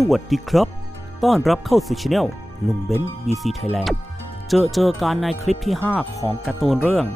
สวัสดีครับ ต้อนรับเข้าสู่ช anel ลุงเบนซ์ BC Thailand เจอเจอการในคลิปที่ 5 ของการ์ตูนเรื่อง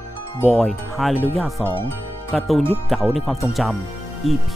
บอยฮาเลลูยา2การ์ตูนยุคเก่าในความทรงจำ EP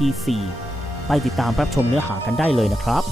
4 ไปติดตามรับชมเนื้อหากันได้เลยนะครับ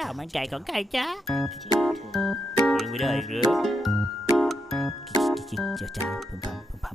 ข้าวมันไก่ของใครจ๊ะยังไม่ได้หรือเจียวจ้าพึมพำพึมพำ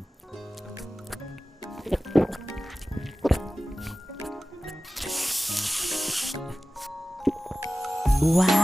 ว้า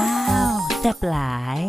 วแซ่บหลาย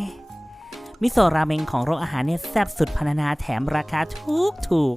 มิโซราเมงของโรงอาหารเนี่ยแซ่บสุดพรรณนาแถมราคาถูกถูก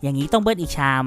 อย่างนี้ต้องเบิ้ลอีกชาม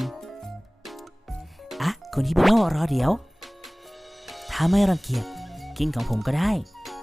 อะ คุณฮิบิโนรอเดี๋ยว ถ้าไม่รังเกียจ กินของผมก็ได้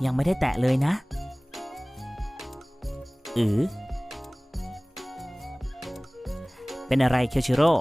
ยังไม่ได้แตะเลยนะ อือ เป็นอะไรเคียวชิโร่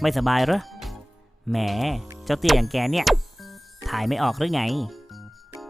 ไม่สบายเหรอ แหม เจ้าเตี้ยอย่างแกเนี่ย ถ่ายไม่ออกหรือไง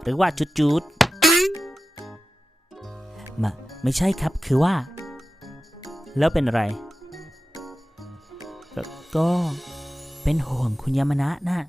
หรือว่าจุดจุดๆมาไม่ใช่ครับคือว่า แล้วเป็นอะไร ก็เป็นห่วงคุณยามนะน่ะ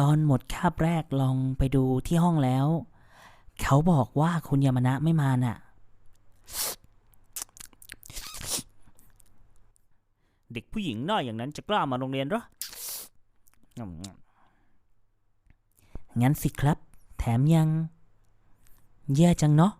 ตอนหมดคาบแรกลองไปดูที่ห้องแล้ว เขาบอกว่าคุณยามนะไม่มาน่ะ เด็กผู้หญิงหน้าอย่างนั้นจะกล้ามาโรงเรียนหรอ งั้นสิครับ แถมยัง แย่จังเนาะ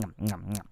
งับงับงับ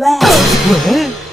ฉัน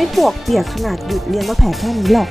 ไม่ปวกเปียกขนาดหยุดเรียนก็แผลแค่นี้หรอก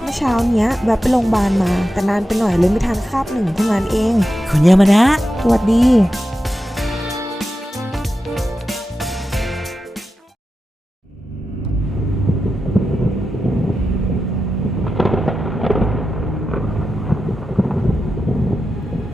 เมื่อเช้าเนี้ยแวะไปโรงพยาบาลมา แต่นานไปหน่อยเลยไม่ทันคาบหนึ่งเท่านั้นเอง คุณยามนะ สวัสดี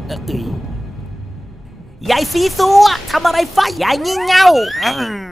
เอ่อเอ้ยยายซีซัวทำอะไรฟ้ายายงี่เง่าอื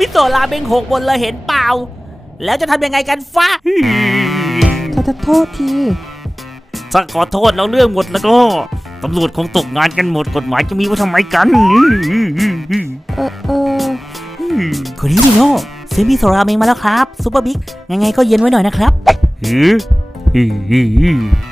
มมิโซะราเบงหกบนเลยเห็นเปล่า แล้วจะทำยังไงกันฟ้าขอโทษที ถ้าขอโทษแล้วเรื่องหมดแล้วก็ตำรวจคงตกงานกันหมดกฎหมายจะมีไว้ทำไมกันเออเออคุณฮิบิโน่ซื้อมิโซะราเมงมาแล้วครับซูเปอร์บิ๊กยังไงก็เย็นไว้หน่อยนะครับกล้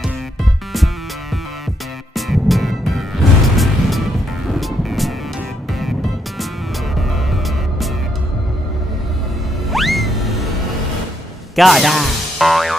าได้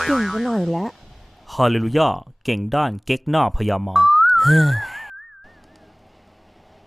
เก่งไปหน่อยแล้วฮาเลลูยาเก่งด้านเก๊กหน้าพยามารเฮ้อ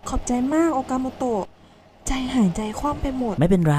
ขอบใจมากโอกาโมโตะใจหายใจคว่ำไปหมด ไม่เป็นไร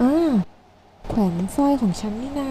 อ่าแขวนสร้อยของฉันนี่นา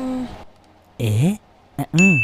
เอ๊ะอะอืม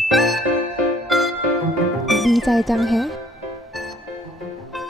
ดีใจจังแฮะ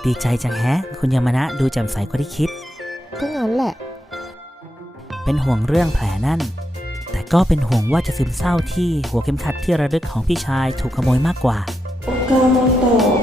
ดีใจจังแฮะ คุณยามานะดูแจ่มใสกว่าที่คิด ก็งั้นแหละ เป็นห่วงเรื่องแผลนั่น แต่ก็เป็นห่วงว่าจะซึมเศร้าที่หัวเข็มขัดที่ระลึกของพี่ชายถูกขโมยมากกว่าโอกาโมโตะ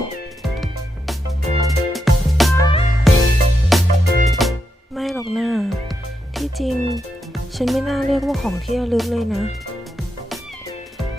ไม่หรอกนะที่จริง ฉันไม่น่าเรียกว่าของที่ระลึกเลยนะ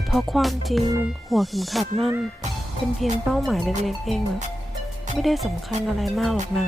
เพราะความจริงหัวเข็มขัดนั่น เป็นเพียงเป้าหมายเล็กๆเองอะไม่ได้สำคัญอะไรมากหรอกนะ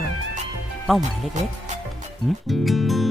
เป้าหมายเล็กพี่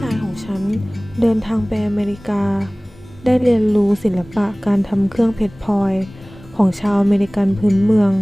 ชายของฉันเดินทางไปอเมริกา ได้เรียนรู้ศิลปะการทำเครื่องเพชรพลอยของชาวอเมริกันพื้นเมือง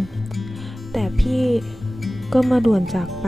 แต่พี่ก็มาด่วนจากไป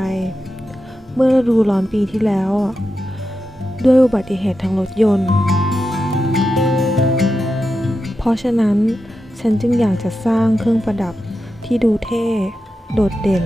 เมื่อฤดูร้อนปีที่แล้ว ด้วยอุบัติเหตุทางรถยนต์ เพราะฉะนั้นฉันจึงอยากจะสร้างเครื่องประดับที่ดูเท่ โดดเด่น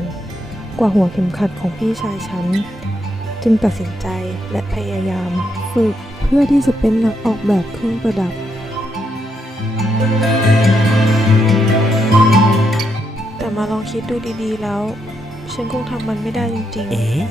กว่าหัวเข็มขัดของพี่ชายฉัน จึงตัดสินใจและพยายามฝึกเพื่อที่จะเป็นนักออกแบบเครื่องประดับ แต่มาลองคิดดูดีๆแล้ว ฉันคงทำมันไม่ได้จริงๆเอ๊ะ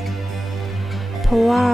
ๆเพราะว่า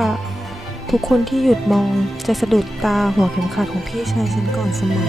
ทุกคนที่หยุดมองจะสะดุดตาหัวเข็มขัดของพี่ชายฉันก่อนเสมอ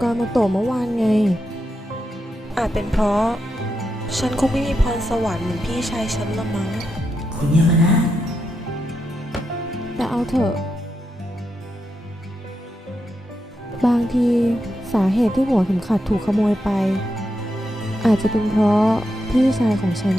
เกาโมโตะเมื่อวานไง อาจเป็นเพราะ ฉันคงไม่มีพรสวรรค์เหมือนพี่ชายฉันละมั้ง คุณยามานะแต่เอาเถอะ บางทีสาเหตุที่หัวเข็มขัดถูกขโมยไป อาจจะเป็นเพราะพี่ชายของฉัน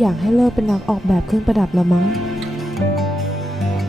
อยากให้เลิกเป็นนักออกแบบเครื่องประดับละมั้ง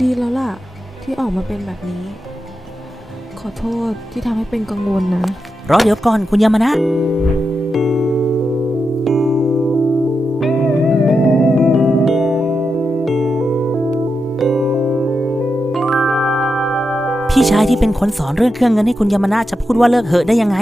ดีแล้วล่ะ ที่ออกมาเป็นแบบนี้ ขอโทษที่ทำให้เป็นกังวลนะ รอเดี๋ยวก่อนคุณยามานะ ที่เป็นคนสอนเรื่องเครื่องเงินให้คุณยามานะจะพูดว่าเลิกเหอะได้ยังไง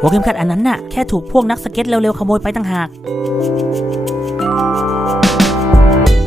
หัวเข็มขัดอันนั้นน่ะแค่ถูกพวกนักสเก็ตเร็วๆขโมยไปต่างหาก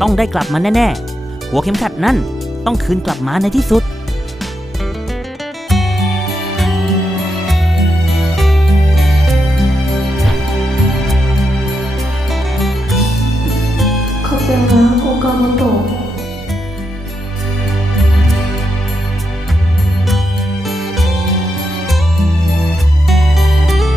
ต้องได้กลับมาแน่ๆ หัวเข็มขัดนั่นต้องคืนกลับมาในที่สุด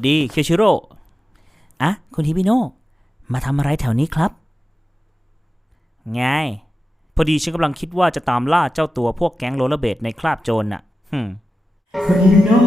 หวัดดีเคียวชิโร่อะคุณฮิบิโนะมาทำอะไรแถวนี้ครับ ไง พอดีฉันกำลังคิดว่าจะตามล่าเจ้าตัวพวกแก๊งโรลเลอร์เบดในคราบโจรน่ะฮึมคุณฮิบิโนะ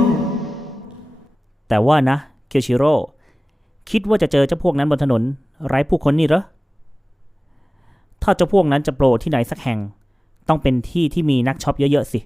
แต่ว่านะเคียวชิโร่คิดว่าจะเจอเจ้าพวกนั้นบนถนน ไร้ผู้คนนี่เหรอ ถ้าเจ้าพวกนั้นจะโผล่ที่ไหนสักแห่ง ต้องเป็นที่ที่มีนักช็อปเยอะๆสิ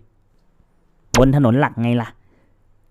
บนถนนหลักไงล่ะ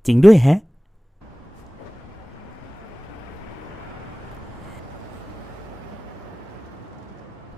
จริงด้วยแฮะ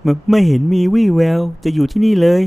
ม่ไม่เห็นมีวี่แววจะอยู่ที่นี่เลย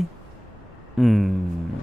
อืม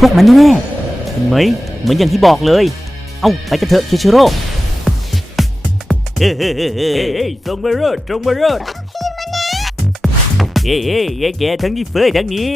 พวกมันแน่ๆเห็นไหม เหมือนอย่างที่บอกเลย เอ้า ไปกันเถอะเคชิโร่ เฮ้เฮ้เฮ้เฮ้เฮ้ยตรงมาเริดตรงมาเริดเฮ้เฮ้ยายแกทั้งนี้เฟยทั้งนี้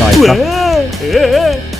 ต่อยครับ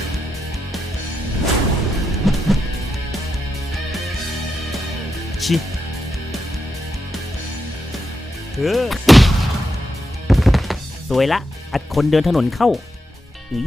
ชิเออสวยละ อัดคนเดินถนนเข้าอี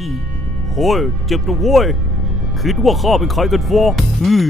โฮ้ย เจ็บนะเว้ย คิดว่าข้าเป็นใครกันฟออืม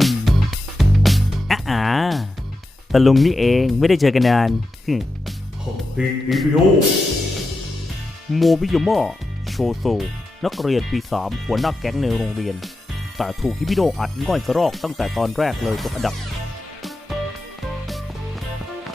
อะอ่าตะลุงนี่เองไม่ได้เจอกันนานฮึฮิฮิบิโอโมบิยาม่าโชโซนักเรียนปีสามหัวหน้าแก๊งในโรงเรียน แต่ถูกฮิบิโดอัดง่อยกระรอกตั้งแต่ตอนแรกเลยตกอันดับ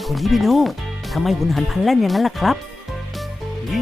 คนฮิบิโนทำไมหุนหันพลันแล่นอย่างนั้นล่ะครับอี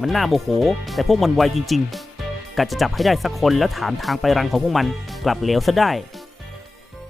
มันน่าโมโห แต่พวกมันไวจริง ๆกะจะจับให้ได้สักคนแล้วถามทางไปรังของพวกมันกลับเหลวซะได้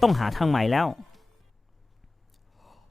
ต้องหาทางใหม่แล้ว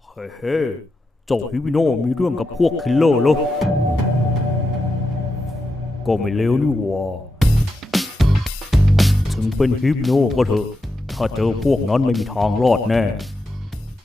เฮ้เฮ้เจ้าฮิบิโนมีเรื่องกับพวกคิลเลอร์เหรอก็ไม่เลวนี่หว่าถึงเป็นฮิปโนก็เถอะ ถ้าเจอพวกนั้นไม่มีทางรอดแน่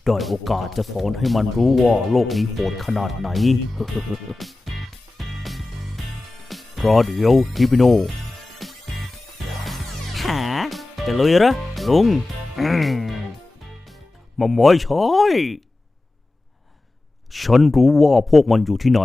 ได้โอกาสจะสอนให้มันรู้ว่าโลกนี้โหดขนาดไหนรอเดี๋ยวฮิปโนหาจะลุยเหรอลุงอืมมาไม่ใช่ฉันรู้ว่าพวกมันอยู่ที่ไหน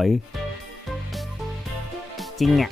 จริงอะ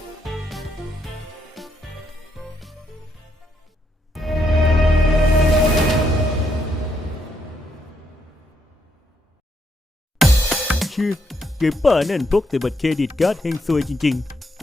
ชื่อเก็บป้านั่นพกแต่บัตรเครดิตการ์ดเฮงซวยจริง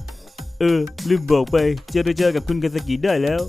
ๆ เออ ลืมบอกไปเจรจากับคุณกาสกิได้แล้ว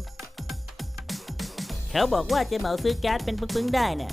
เขาบอกว่าจะเหมาซื้อการ์ดเป็นปึ้งๆได้น่ะ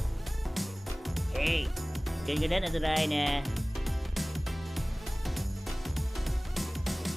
เฮ้ยเกินกันนั้นอันตรายนะ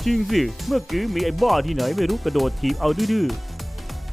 จริงสิ เมื่อกี้มีไอ้บ้าที่ไหนไม่รู้กระโดดถีบเอาดื้อ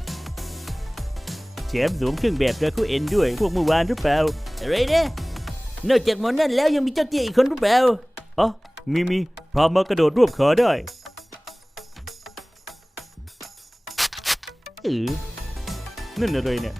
ๆแถมสวมเครื่องแบบดราคูเอ็นด้วยพวกเมื่อวานหรือเปล่า อะไรนะ นอกจากหมอนั่นแล้วยังมีเจ้าเตี้ยอีกคนหรือเปล่าอ๋อมีมีพามากระโดดรวบขาได้เออนั่นอะไรเนี่ย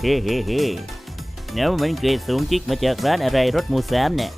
เฮ้เฮ้เฮ้เนี่ยมันเกรดสูงจิกมาจากร้านอะไรรถมูสามเนี่ย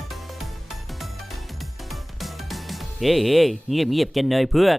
เเฮ้ยเฮ้ยเงียบเงียบกันหน่อยเพื่อน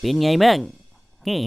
เป็นไงมั่งเฮ้ย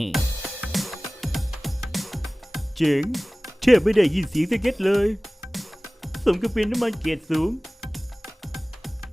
เจ๋งแทบไม่ได้ยินเสียงสะเก็ตเลย สมกับเป็นน้ำมันเกรดสูง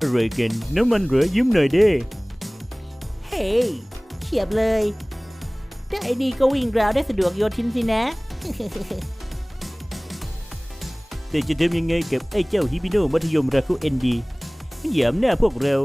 อะไรกันน้ำมันเหลือยืมหน่อยเด้ เฮ้ยเฉียบเลยได้ดีก็วิ่งราวได้สะดวกโยทินสินะ แต่จะทำยังไงกับไอ้เจ้าฮิบิโนมัธยมราคุเอ็นดีเหยียมหน้าพวกเรา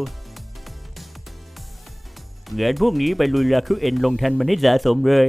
เงินพวกนี้ไปลุยราคุเอ็นลงทันมันให้สะสมเลย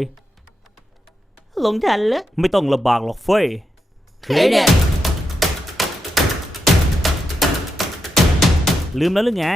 ลงทันแล้วไม่ต้องลำบากหรอกเฟ้ย เฮ้ยเนี่ยลืมแล้วหรือไง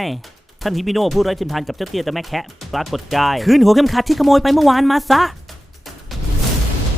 ท่านฮิบิโนผู้ไร้ทิมทานกับเจ้าเตี้ยแต่แม่แคะปรากฏกาย คืนหัวเข็มขัดที่ขโมยไปเมื่อวานมาซะ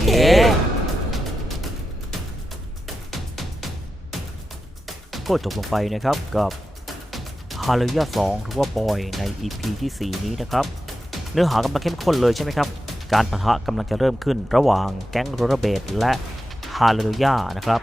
เอ๊ะก็จบลงไปนะครับกับฮาเลยา2หรือว่าปอยใน EP ที่ 4 นี้นะครับ เนื้อหากำลังเข้มข้นเลยใช่ไหมครับ การปะทะกำลังจะเริ่มขึ้นระหว่างแก๊งโรเบดและฮาเลยานะครับ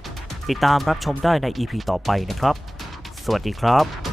ติดตามรับชมได้ใน EP ต่อไปนะครับ สวัสดีครับ